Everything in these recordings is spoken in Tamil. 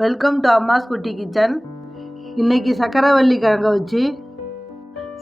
வெல்கம் டு அம்மாஸ் குட்டி கிச்சன் இன்றைக்கி சக்கரவள்ளி கிழங்க வச்சு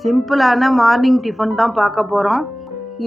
சிம்பிளான மார்னிங் டிஃபன் தான் பார்க்க போகிறோம்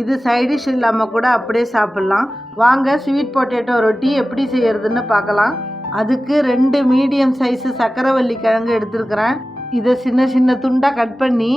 இது சைடிஷ் இல்லாமல் கூட அப்படியே சாப்பிட்லாம். வாங்க ஸ்வீட் பொட்டேட்டோ ரொட்டி எப்படி செய்கிறதுன்னு பார்க்கலாம். அதுக்கு ரெண்டு மீடியம் சைஸு சக்கரவள்ளி கிழங்கு எடுத்துருக்கிறேன். இதை சின்ன சின்ன துண்டாக கட் பண்ணி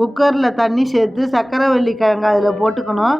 குக்கரில் தண்ணி சேர்த்து சக்கரவள்ளி கிழங்கு அதில் போட்டுக்கணும்.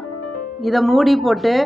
இதை மூடி போட்டு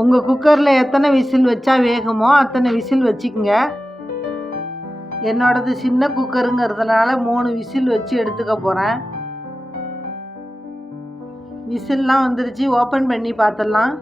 உங்கள் குக்கரில் எத்தனை விசில் வச்சா வேகுமோ அத்தனை விசில் வச்சுக்கோங்க. என்னோடது சின்ன குக்கருங்கிறதுனால மூணு விசில் வச்சு எடுத்துக்க போகிறேன் விசில்லாம் வந்துருச்சு ஓப்பன் பண்ணி பார்த்துடலாம்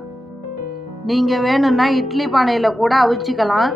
நீங்கள் வேணும்னா இட்லி பானையில் கூட அவிச்சிக்கலாம்.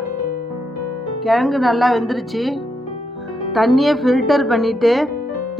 கிழங்கு நல்லா வெந்துருச்சு. தண்ணியை ஃபில்டர் பண்ணிவிட்டு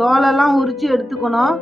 தோலெல்லாம் உரித்து எடுத்துக்கணும்.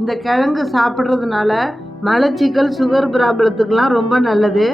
இந்த கிழங்கு சாப்பிட்றதுனால மலச்சிக்கல் சுகர் ப்ராப்ளத்துக்கெலாம் ரொம்ப நல்லது.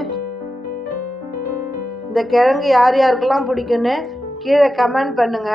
இந்த கிழங்கு யார் யாருக்கெல்லாம் பிடிக்குன்னு கீழே கமெண்ட் பண்ணுங்க.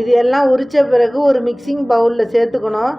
இது எல்லாம் உரித்த பிறகு ஒரு மிக்சிங் பவுலில் சேர்த்துக்கணும்.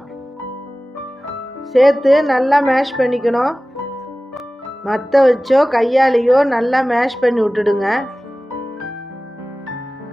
சேர்த்து நல்லா மேஷ் பண்ணிக்கணும். மற்ற வச்சோ கையாலேயோ நல்லா மேஷ் பண்ணி விட்டுடுங்க.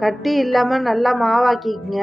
கட்டி இல்லாமல் நல்லா மாவாக்கிக்கங்க.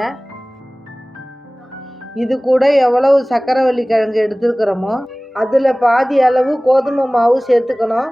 இது கூட எவ்வளவு சக்கரவள்ளி கிழங்கு எடுத்துருக்கிறோமோ அதில் பாதி அளவு கோதுமை மாவு சேர்த்துக்கணும்.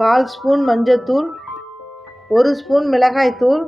கால் ஸ்பூன் மஞ்சத்தூள் ஒரு ஸ்பூன் மிளகாய்த்தூள்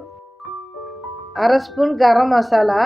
அரை ஸ்பூன் கரம் மசாலா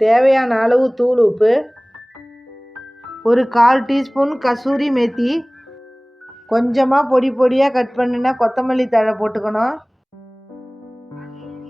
தேவையான அளவு தூள் உப்பு ஒரு கால் டீஸ்பூன் கசூரி மேத்தி கொஞ்சமாக பொடி பொடியாக கட் பண்ணினா கொத்தமல்லி தழை போட்டுக்கணும்.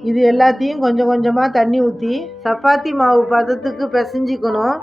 இது எல்லாத்தையும் கொஞ்சம் கொஞ்சமாக தண்ணி ஊற்றி சப்பாத்தி மாவு பதத்துக்கு பிசைஞ்சிக்கணும்.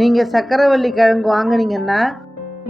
நீங்கள் சக்கரவள்ளி கிழங்கு வாங்கினீங்கன்னா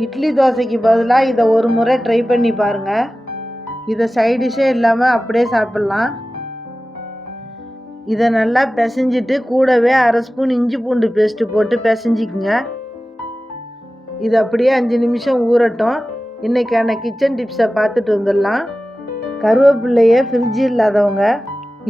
இட்லி தோசைக்கு பதிலாக இதை ஒரு முறை ட்ரை பண்ணி பாருங்கள் இதை சைடிஷே இல்லாமல் அப்படியே சாப்பிட்லாம். இதை நல்லா பிசைஞ்சிட்டு கூடவே அரை ஸ்பூன் இஞ்சி பூண்டு பேஸ்ட்டு போட்டு பிசைஞ்சிக்குங்க. இது அப்படியே அஞ்சு நிமிஷம் ஊறட்டும். இன்றைக்கான கிச்சன் டிப்ஸை பார்த்துட்டு வந்துடலாம். கருவேப்பிள்ளையை ஃப்ரிட்ஜ் இல்லாதவங்க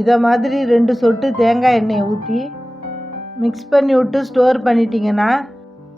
இதை மாதிரி ரெண்டு சொட்டு தேங்காய் எண்ணெயை ஊற்றி மிக்ஸ் பண்ணி விட்டு ஸ்டோர் பண்ணிட்டீங்கன்னா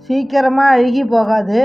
சீக்கிரமாக அழுகி போகாது.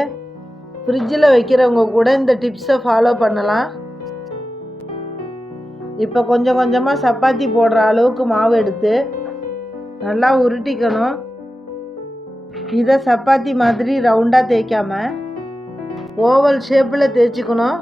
ஃப்ரிட்ஜில் வைக்கிறவங்க கூட இந்த டிப்ஸை ஃபாலோ பண்ணலாம். இப்போ கொஞ்சம் கொஞ்சமாக சப்பாத்தி போடுற அளவுக்கு மாவு எடுத்து நல்லா உருட்டிக்கணும். இதை சப்பாத்தி மாதிரி ரவுண்டாக தேய்க்காம ஓவல் ஷேப்பில் தேய்ச்சிக்கணும்.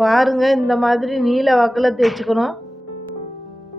பாருங்கள் இந்த மாதிரி நீல வாக்கில் தேய்ச்சிக்கணும்.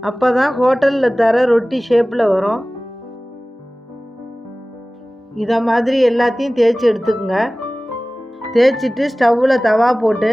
அப்போ தான் ஹோட்டலில் தர ரொட்டி ஷேப்பில் வரும். இதை மாதிரி எல்லாத்தையும் தேய்ச்சி எடுத்துக்கோங்க. தேய்ச்சிட்டு ஸ்டவ்வில் தவா போட்டு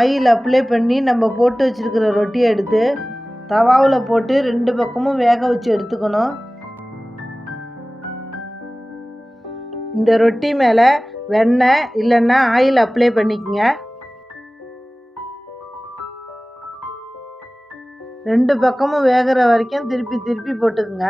ஆயில் அப்ளை பண்ணி நம்ம போட்டு வச்சுருக்கிற ரொட்டியை எடுத்து தவாவில் போட்டு ரெண்டு பக்கமும் வேக வச்சு எடுத்துக்கணும். இந்த ரொட்டி மேலே வெண்ணெய் இல்லைன்னா ஆயில் அப்ளை பண்ணிக்கங்க. ரெண்டு பக்கமும் வேகிற வரைக்கும் திருப்பி திருப்பி போட்டுக்குங்க.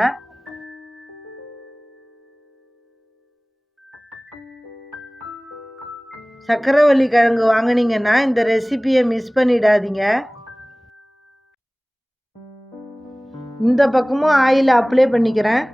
சக்கரவள்ளி கிழங்கு வாங்கினீங்கன்னா இந்த ரெசிபியை மிஸ் பண்ணிடாதீங்க. இந்த பக்கமும் ஆயில் அப்ளை பண்ணிக்கிறேன்.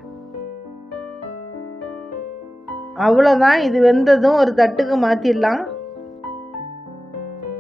அவ்வளோதான் இது வெந்ததும் ஒரு தட்டுக்கு மாற்றிடலாம்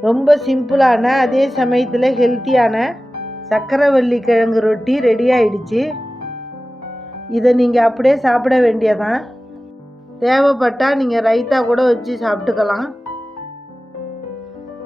ரொம்ப சிம்பிளான அதே சமயத்தில் ஹெல்த்தியான சக்கரவள்ளி கிழங்கு ரொட்டி ரெடி ஆயிடுச்சு. இதை நீங்கள் அப்படியே சாப்பிட வேண்டியதான். தேவைப்பட்டால் நீங்கள் ரைத்தா கூட வச்சு சாப்பிட்டுக்கலாம்.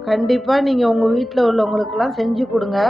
கண்டிப்பாக நீங்கள் உங்கள் வீட்டில் உள்ளவங்களுக்கெல்லாம் செஞ்சு கொடுங்க.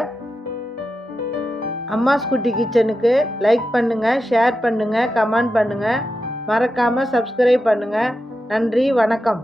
அம்மாஸ் குட்டி கிச்சனுக்கு லைக் பண்ணுங்கள் ஷேர் பண்ணுங்கள் கமெண்ட் பண்ணுங்கள் மறக்காமல் சப்ஸ்கிரைப் பண்ணுங்கள் நன்றி வணக்கம்.